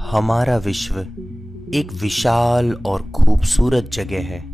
हमारा विश्व एक विशाल और खूबसूरत जगह है।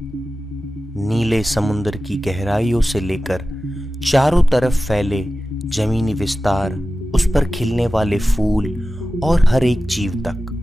नीले समुद्र की गहराइयों से लेकर चारों तरफ़ फैले जमीनी विस्तार, उस पर खिलने वाले फूल और हर एक जीव तक।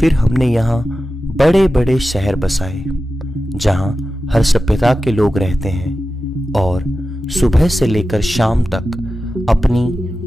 फिर हमने यहाँ बड़े बड़े शहर बसाए, जहाँ हर सभ्यता के लोग रहते हैं और सुबह से लेकर शाम तक अपनी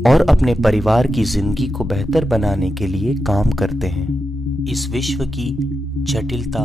और अपने परिवार की ज़िंदगी को बेहतर बनाने के लिए काम करते हैं। इस विश्व की जटिलता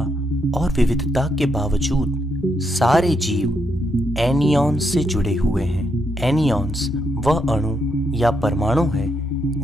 और विविधता के बावजूद सारे जीव एनियॉन्स से जुड़े हुए हैं। एनियॉन्स वह अणु या परमाणु है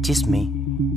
जिसमें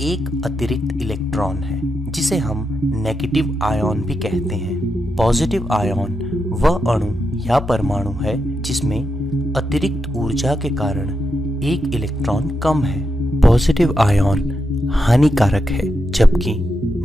एक अतिरिक्त इलेक्ट्रॉन है, जिसे हम नेगेटिव आयन भी कहते हैं। पॉजिटिव आयन वह अणु या परमाणु है जिसमें अतिरिक्त ऊर्जा के कारण एक इलेक्ट्रॉन कम है। पॉजिटिव आयन हानिकारक है, जबकि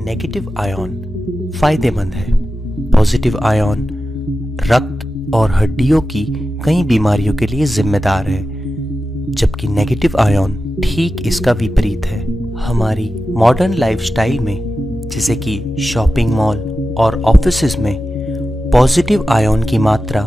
नेगेटिव आयन फ़ायदेमंद है। पॉजिटिव आयन रक्त और हड्डियों की कई बीमारियों के लिए जिम्मेदार है, जबकि नेगेटिव आयन ठीक इसका विपरीत है। हमारी मॉडर्न लाइफस्टाइल में, जैसे कि शॉपिंग मॉल और ऑफ़िस में पॉजिटिव आयन की मात्रा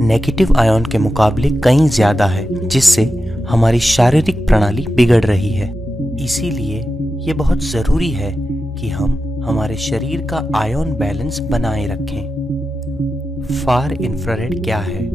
नेगेटिव आयन के मुकाबले कहीं ज़्यादा है, जिससे हमारी शारीरिक प्रणाली बिगड़ रही है। इसीलिए ये बहुत ज़रूरी है कि हम हमारे शरीर का आयोन बैलेंस बनाए रखें। फार इंफ्रारेड क्या है?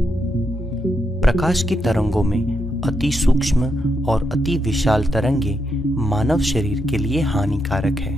प्रकाश की तरंगों में अति सूक्ष्म और अति विशाल तरंगे मानव शरीर के लिए हानिकारक है।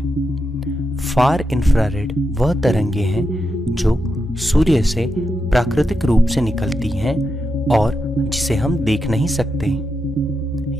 फार इंफ्रारेड वह तरंगे हैं जो सूर्य से प्राकृतिक रूप से निकलती हैं और जिसे हम देख नहीं सकते।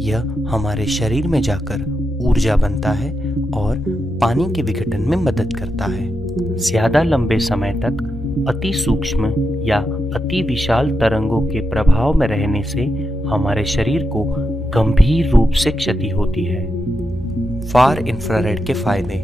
यह हमारे शरीर में जाकर ऊर्जा बनता है और पानी के विघटन में मदद करता है। ज़्यादा लंबे समय तक अति सूक्ष्म या अति विशाल तरंगों के प्रभाव में रहने से हमारे शरीर को गंभीर रूप से क्षति होती है। फार इंफ्रारेड के फ़ायदे।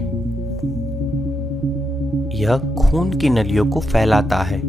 यह खून की नलियों को फैलाता है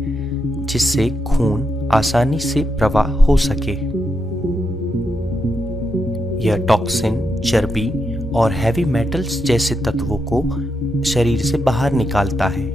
जिससे खून आसानी से प्रवाह हो सके। यह टॉक्सिन, चर्बी और हैवी मेटल्स जैसे तत्वों को शरीर से बाहर निकालता है।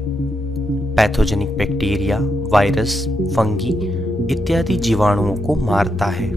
पैथोजेनिक बैक्टीरिया, वायरस, फंगी इत्यादि जीवाणुओं को मारता है।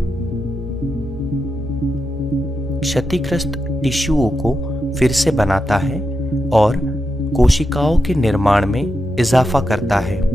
क्षतिग्रस्त टिश्यूओं को फिर से बनाता है और कोशिकाओं के निर्माण में इजाफा करता है।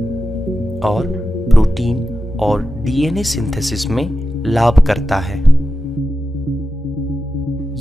और प्रोटीन और डीएनए सिंथेसिस में लाभ करता है।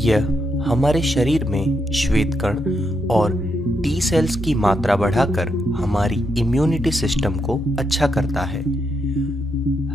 यह हमारे शरीर में श्वेत कण और टी सेल्स की मात्रा बढ़ाकर हमारी इम्यूनिटी सिस्टम को अच्छा करता है।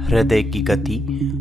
हृदय की गति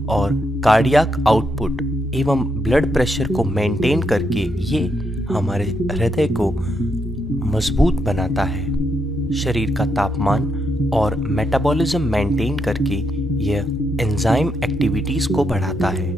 और कार्डियक आउटपुट एवं ब्लड प्रेशर को मेंटेन करके ये हमारे हृदय को मज़बूत बनाता है। शरीर का तापमान और मेटाबॉलिज्म मेंटेन करके यह एंजाइम एक्टिविटीज़ को बढ़ाता है।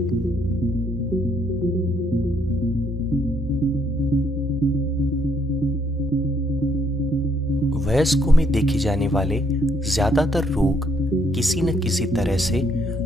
वयस्कों में देखे जाने वाले ज़्यादातर रोग किसी न किसी तरह से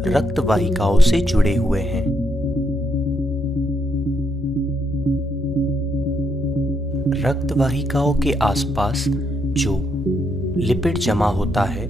रक्त वाहिकाओं से जुड़े हुए हैं। रक्त वाहिकाओं के आसपास जो लिपिड जमा होता है,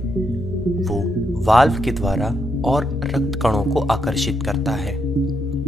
वो वाल्व के द्वारा और रक्त कणों को आकर्षित करता है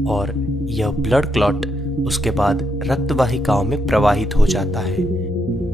और यह ब्लड क्लॉट उसके बाद रक्त वाहिकाओं में प्रवाहित हो जाता है।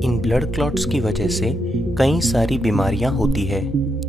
इन ब्लड क्लॉट्स की वजह से कई सारी बीमारियाँ होती है,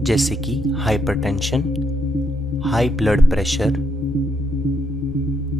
जैसे कि hypertension high blood pressure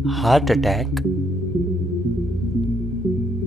heart attack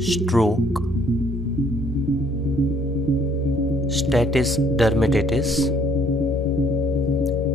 stroke stasis dermatitis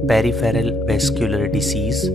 peripheral vascular disease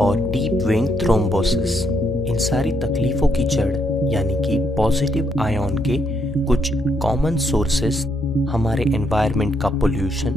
और डीप विंग थ्रोम्बोसिस इन सारी तकलीफों की जड़, यानी कि पॉजिटिव आयन के कुछ कॉमन सोर्सेस हमारे एनवायरनमेंट का pollution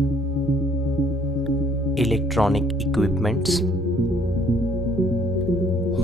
electronic equipments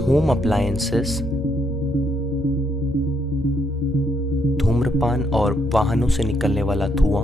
home appliances धूम्रपान और वाहनों से निकलने वाला धुआँ।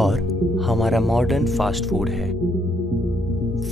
और हमारा मॉडर्न फास्ट फ़ूड है।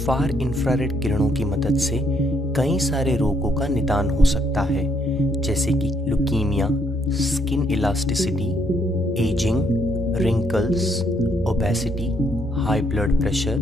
फार इंफ्रारेड किरणों की मदद से कई सारे रोगों का निदान हो सकता है, जैसे कि leukaemia skin elasticity ageing wrinkles obesity high blood pressure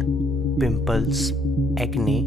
pimples acne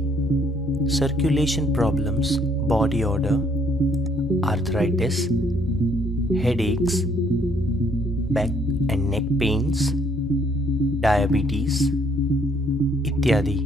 circulation problems body order arthritis headaches back and neck pains diabetes इत्यादि।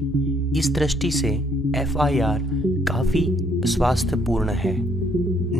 इस दृष्टि से एफआईआर काफ़ी स्वास्थ्यपूर्ण है।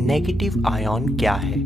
नेगेटिव आयन क्या है?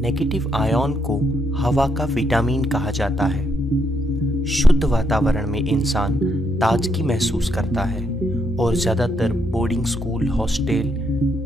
नेगेटिव आयन को हवा का विटामिन कहा जाता है। शुद्ध वातावरण में इंसान ताजगी महसूस करता है और ज़्यादातर बोर्डिंग स्कूल हॉस्टल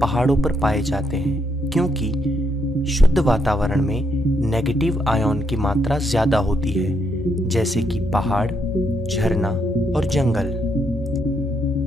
पहाड़ों पर पाए जाते हैं, क्योंकि शुद्ध वातावरण में नेगेटिव आयन की मात्रा ज़्यादा होती है, जैसे कि पहाड़, झरना और जंगल।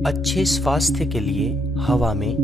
अच्छे स्वास्थ्य के लिए हवा में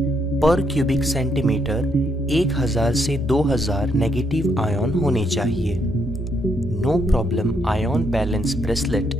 पर क्यूबिक सेंटीमीटर 1000 से 2000 नेगेटिव आयन होने चाहिए। No problem ion balance bracelet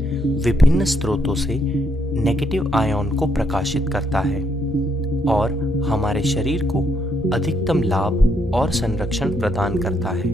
विभिन्न स्रोतों से नेगेटिव आयन को प्रकाशित करता है और हमारे शरीर को अधिकतम लाभ और संरक्षण प्रदान करता है।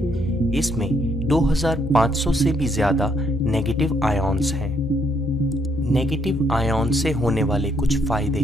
इसमें 2500 से भी ज़्यादा नेगेटिव आयन्स हैं। नेगेटिव आयन से होने वाले कुछ फ़ायदे,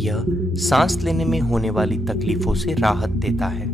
यह सांस लेने में होने वाली तकलीफों से राहत देता है।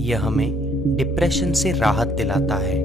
यह हमें डिप्रेशन से राहत दिलाता है।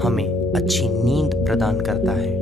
हमें अच्छी नींद प्रदान करता है।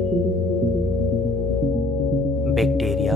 बैक्टीरिया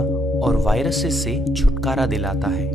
और वायरसेस से छुटकारा दिलाता है।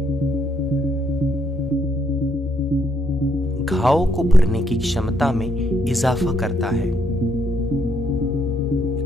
घाव को भरने की क्षमता में इजाफा करता है।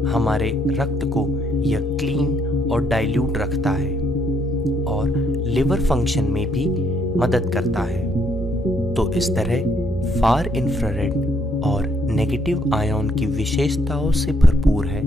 हमारे रक्त को यह क्लीन और डाइल्यूट रखता है और लिवर फ़ंक्शन में भी मदद करता है। तो इस तरह फार इंफ्रारेड और नेगेटिव आयन की विशेषताओं से भरपूर है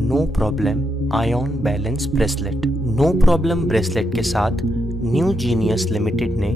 no problem ion balance bracelet. No problem bracelet के साथ न्यू जीनियस लिमिटेड ने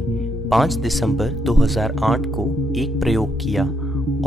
5 दिसंबर 2008 को एक प्रयोग किया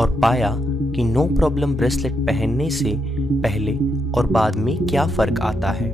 और पाया कि नो प्रॉब्लम ब्रेसलेट पहनने से पहले और बाद में क्या फ़र्क आता है।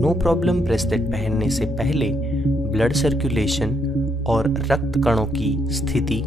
नो प्रॉब्लम ब्रेसलेट पहनने से पहले ब्लड सर्कुलेशन और रक्त कणों की स्थिति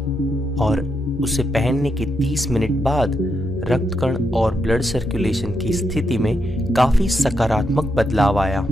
और उसे पहनने के 30 मिनट बाद रक्त कण और ब्लड सर्कुलेशन की स्थिति में काफ़ी सकारात्मक बदलाव आया।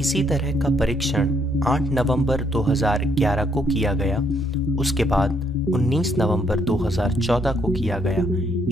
इसी तरह का परीक्षण 8 नवंबर 2011 को किया गया, उसके बाद 19 नवंबर 2014 को किया गया।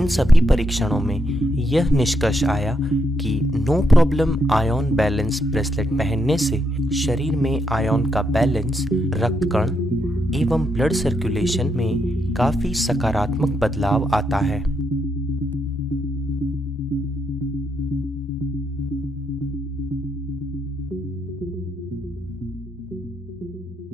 इन सभी परीक्षणों में यह निष्कर्ष आया कि no problem ion balance bracelet पहनने से शरीर में आयन का बैलेंस रक्त कण एवं ब्लड सर्कुलेशन में काफ़ी सकारात्मक बदलाव आता है।